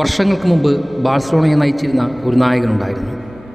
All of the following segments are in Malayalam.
വർഷങ്ങൾക്ക് മുമ്പ് ബാഴ്സലോണയെ നയിച്ചിരുന്ന ഒരു നായകനുണ്ടായിരുന്നു.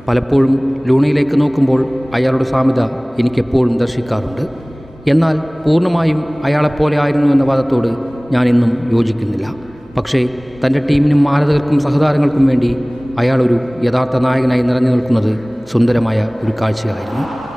പലപ്പോഴും ലൂണയിലേക്ക് നോക്കുമ്പോൾ അയാളുടെ സാമ്യത എനിക്കെപ്പോഴും ദർശിക്കാറുണ്ട്. എന്നാൽ പൂർണമായും അയാളെപ്പോലെ ആയിരുന്നു എന്ന വാദത്തോട് ഞാൻ ഇന്നും യോജിക്കുന്നില്ല. പക്ഷേ തന്റെ ടീമിനും ആരാധകർക്കും സഹതാരങ്ങൾക്കും വേണ്ടി അയാളൊരു യഥാർത്ഥ നായകനായി നിറഞ്ഞു നിൽക്കുന്നത് സുന്ദരമായ ഒരു കാഴ്ചയായിരുന്നു.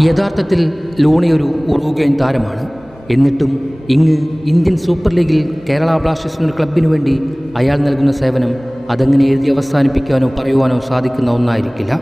യഥാർത്ഥത്തിൽ ലൂണി ഒരു ഉറുഗേൻ താരമാണ്. എന്നിട്ടും ഇങ്ങ് ഇന്ത്യൻ സൂപ്പർ ലീഗിൽ കേരള ബ്ലാസ്റ്റേഴ്സ് എന്ന ക്ലബിനു വേണ്ടി അയാൾ നൽകുന്ന സേവനം അതങ്ങനെ എഴുതി അവസാനിപ്പിക്കാനോ പറയുവാനോ സാധിക്കുന്ന ഒന്നായിരിക്കില്ല.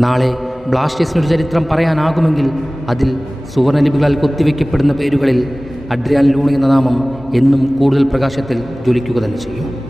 നാളെ ബ്ലാസ്റ്റേഴ്സിനൊരു ചരിത്രം പറയാനാകുമെങ്കിൽ അതിൽ സുവർണലിപികളാൽ കൊത്തിവെക്കപ്പെടുന്ന പേരുകളിൽ അഡ്രിയാൻ ലൂണി എന്ന നാമം എന്നും കൂടുതൽ പ്രകാശത്തിൽ ജ്വലിക്കുക തന്നെ ചെയ്യും.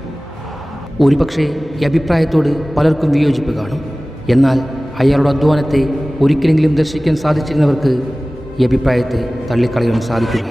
ഒരുപക്ഷേ ഈ അഭിപ്രായത്തോട് പലർക്കും വിയോജിപ്പ് കാണും. എന്നാൽ അയാളുടെ അധ്വാനത്തെ ഒരിക്കലെങ്കിലും ദർശിക്കാൻ സാധിച്ചിരുന്നവർക്ക് ഈ അഭിപ്രായത്തെ തള്ളിക്കളയാൻ സാധിക്കുകയില്ല.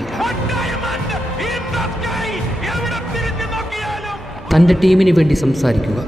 തന്റെ ടീമിന് വേണ്ടി സംസാരിക്കുക.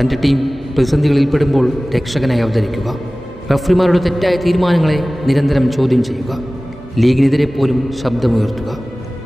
തന്റെ ടീം പ്രതിസന്ധികളിൽ പെടുമ്പോൾ രക്ഷകനായി അവതരിക്കുക. റഫറിമാരുടെ തെറ്റായ തീരുമാനങ്ങളെ നിരന്തരം ചോദ്യം ചെയ്യുക. ലീഗിനെതിരെ പോലും ശബ്ദമുയർത്തുക.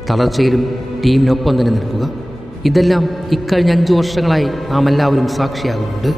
തളർച്ചയിലും ടീമിനൊപ്പം തന്നെ നിൽക്കുക. ഇതെല്ലാം ഇക്കഴിഞ്ഞ അഞ്ച് വർഷങ്ങളായി നാം എല്ലാവരും സാക്ഷിയാകുന്നുണ്ട്.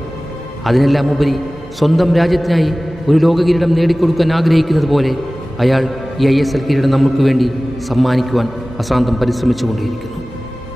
അതിനെല്ലാം ഉപരി സ്വന്തം രാജ്യത്തിനായി ഒരു ലോക കിരീടം നേടിക്കൊടുക്കാൻ ആഗ്രഹിക്കുന്നത് പോലെ അയാൾ ഈ ഐ എസ് എൽ കിരീടം നമുക്ക് വേണ്ടി സമ്മാനിക്കുവാൻ അശ്രാന്തം പരിശ്രമിച്ചുകൊണ്ടേയിരിക്കുന്നു.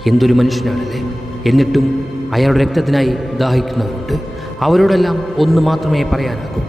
എന്തൊരു മനുഷ്യനാണല്ലേ? എന്നിട്ടും അയാളുടെ രക്തത്തിനായി ദാഹിക്കുന്നവരുണ്ട്. അവരോടെല്ലാം ഒന്ന് മാത്രമേ പറയാനാകൂ.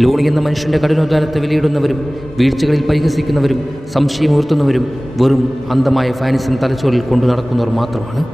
ലോണി എന്ന മനുഷ്യന്റെ കഠിനോദ്ധാനത്തെ വിലയിടുന്നവരും വീഴ്ചകളിൽ പരിഹസിക്കുന്നവരും സംശയമുയർത്തുന്നവരും വെറും അന്ധമായ ഫാനിസം തലച്ചോറിൽ കൊണ്ടു നടക്കുന്നവർ മാത്രമാണ്.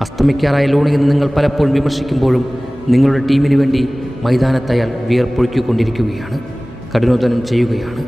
അസ്തമിക്കാറായ ലോണി എന്ന് നിങ്ങൾ പലപ്പോഴും വിമർശിക്കുമ്പോഴും നിങ്ങളുടെ ടീമിന് വേണ്ടി മൈതാനത്ത് അയാൾ വിയർപ്പൊഴുക്കിക്കൊണ്ടിരിക്കുകയാണ്. കഠിനോധനം ചെയ്യുകയാണ്.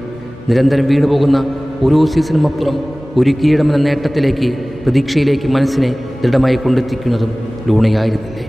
നിരന്തരം വീണുപോകുന്ന ഓരോ സീസണും അപ്പുറം ഒരു കിരീടമെന്ന നേട്ടത്തിലേക്ക് പ്രതീക്ഷയിലേക്ക് മനസ്സിനെ ദൃഢമായി കൊണ്ടെത്തിക്കുന്നതും ലൂണയായിരുന്നില്ലേ?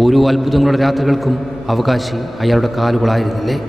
ഓരോ അത്ഭുതങ്ങളുടെ രാത്രികൾക്കും അവകാശി അയാളുടെ കാലുകളായിരുന്നില്ലേ?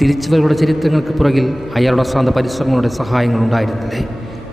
തിരിച്ചുവരവുടെ ചരിത്രങ്ങൾക്ക് പുറകിൽ അയാളുടെ അശ്രാന്ത പരിശ്രമങ്ങളുടെ സഹായങ്ങളുണ്ടായിരുന്നില്ലേ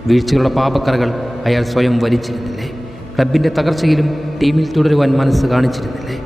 വീഴ്ചകളുടെ പാപക്കറകൾ അയാൾ സ്വയം വലിച്ചിരുന്നില്ലേ? ക്ലബിന്റെ തകർച്ചയിലും ടീമിൽ തുടരുവാൻ മനസ്സ് കാണിച്ചിരുന്നില്ലേ?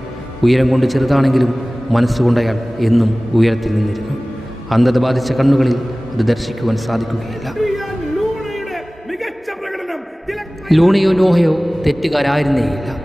ഉയരം കൊണ്ട് ചെറുതാണെങ്കിലും മനസ്സുകൊണ്ട് അയാൾ എന്നും ഉയരത്തിൽ നിന്നിരുന്നു. അന്ധത ബാധിച്ച കണ്ണുകളിൽ അത് ദർശിക്കുവാൻ സാധിക്കുകയില്ല. ലൂണയോ നോഹയോ തെറ്റുകാരായിരുന്നേയില്ല.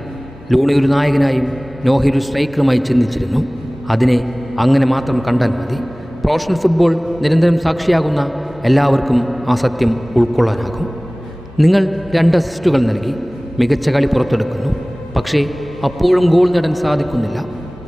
ലൂണ ഒരു നായകനായും നോഹ ഒരു സ്ട്രൈക്കറുമായി ചിന്തിച്ചിരുന്നു. അതിനെ അങ്ങനെ മാത്രം കണ്ടാൽ മതി. പ്രൊഫഷണൽ ഫുട്ബോൾ നിരന്തരം സാക്ഷിയാകുന്ന എല്ലാവർക്കും ആ സത്യം ഉൾക്കൊള്ളാനാകും. നിങ്ങൾ രണ്ട് അസിസ്റ്റുകൾ നൽകി മികച്ച കളി പുറത്തെടുക്കുന്നു. പക്ഷേ അപ്പോഴും ഗോൾ നേടാൻ സാധിക്കുന്നില്ല.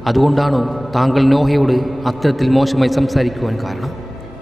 അതുകൊണ്ടാണോ താങ്കൾ നോഹയോട് അത്തരത്തിൽ മോശമായി സംസാരിക്കുവാൻ കാരണം?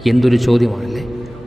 എന്തൊരു ചോദ്യമാണല്ലേ?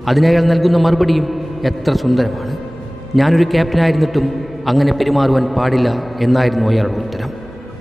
അതിനയാൾ നൽകുന്ന മറുപടിയും എത്ര സുന്ദരമാണ്. ഞാനൊരു ക്യാപ്റ്റനായിരുന്നിട്ടും അങ്ങനെ പെരുമാറുവാൻ പാടില്ല എന്നായിരുന്നു അയാളുടെ ഉത്തരം.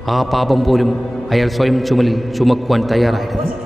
ആ പാപം പോലും അയാൾ സ്വയം ചുമലിൽ ചുമക്കുവാൻ തയ്യാറായിരുന്നു.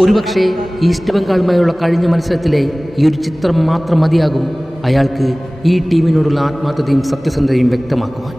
ഒരുപക്ഷേ ഈസ്റ്റ് ബംഗാളുമായുള്ള കഴിഞ്ഞ മത്സരത്തിലെ ഈ ഒരു ചിത്രം മാത്രം മതിയാകും അയാൾക്ക് ഈ ടീമിനോടുള്ള ആത്മാർത്ഥതയും സത്യസന്ധതയും വ്യക്തമാക്കുവാൻ.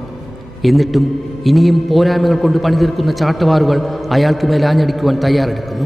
എന്നിട്ടും ഇനിയും പോരായ്മകൾ കൊണ്ട് പണിതീർക്കുന്ന ചാട്ടവാറുകൾ അയാൾക്ക് മേൽ ആഞ്ഞടിക്കുവാൻ തയ്യാറെടുക്കുന്നു.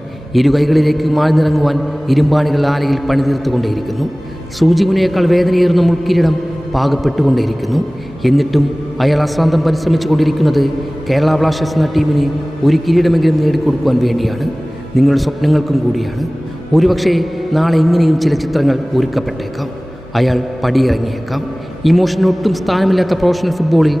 ഇരു കൈകളിലേക്ക് മാഴ്ന്നിറങ്ങുവാൻ ഇരുമ്പാണികൾ ആലയിൽ പണിതീർത്തുകൊണ്ടേയിരിക്കുന്നു സൂചിമുനയേക്കാൾ വേദനയേറുന്ന മുൾക്കിരീടം പാകപ്പെട്ടുകൊണ്ടേയിരിക്കുന്നു. എന്നിട്ടും അയാൾ അശ്രാന്തം പരിശ്രമിച്ചു കൊണ്ടിരിക്കുന്നത് കേരള ബ്ലാസ്റ്റേഴ്സ് എന്ന ടീമിന് ഒരു കിരീടമെങ്കിലും നേടിക്കൊടുക്കുവാൻ വേണ്ടിയാണ്. നിങ്ങളുടെ സ്വപ്നങ്ങൾക്കും കൂടിയാണ്. ഒരുപക്ഷേ നാളെ ഇങ്ങനെയും ചില ചിത്രങ്ങൾ ഒരുക്കപ്പെട്ടേക്കാം. അയാൾ പടിയിറങ്ങിയേക്കാം. ഇമോഷന് ഒട്ടും സ്ഥാനമില്ലാത്ത പ്രൊഫഷണൽ ഫുട്ബോളിൽ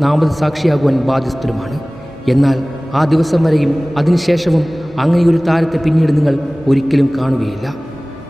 നാമത് സാക്ഷിയാകുവാൻ ബാധ്യസ്ഥരുമാണ്. എന്നാൽ ആ ദിവസം വരെയും അതിനുശേഷവും അങ്ങനെയൊരു താരത്തെ പിന്നീട് നിങ്ങൾ ഒരിക്കലും കാണുകയില്ല.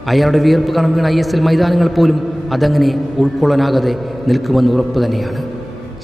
അയാളുടെ വിയർപ്പ് കണം വീണ ഐ എസ് എൽ മൈതാനങ്ങൾ പോലും അതങ്ങനെ ഉൾക്കൊള്ളാനാകാതെ നിൽക്കുമെന്ന് ഉറപ്പ് തന്നെയാണ്.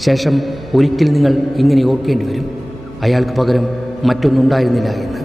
ശേഷം ഒരിക്കൽ നിങ്ങൾ ഇങ്ങനെ ഓർക്കേണ്ടി വരും. അയാൾക്ക് പകരം മറ്റൊന്നുണ്ടായിരുന്നില്ല എന്ന്.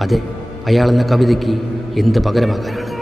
അതെ അയാളെന്ന കവിതയ്ക്ക് എന്ത് പകരമാകാനാണ്?